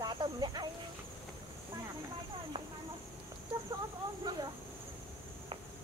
giá tầm mẹ anh chắc số ôn gì à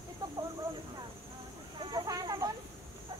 cái tóc ôn ôn nào cái số hai là bốn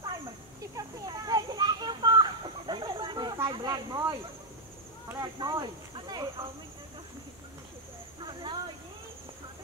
tay mình chỉ các kia đây thì là em co tay black boy black boy à à Hãy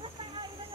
subscribe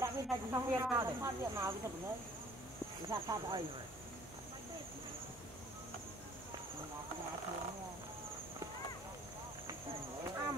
cho kênh Ghiền Mì Gõ Để không bỏ lỡ những video hấp dẫn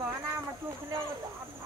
俺那么 Nam mà.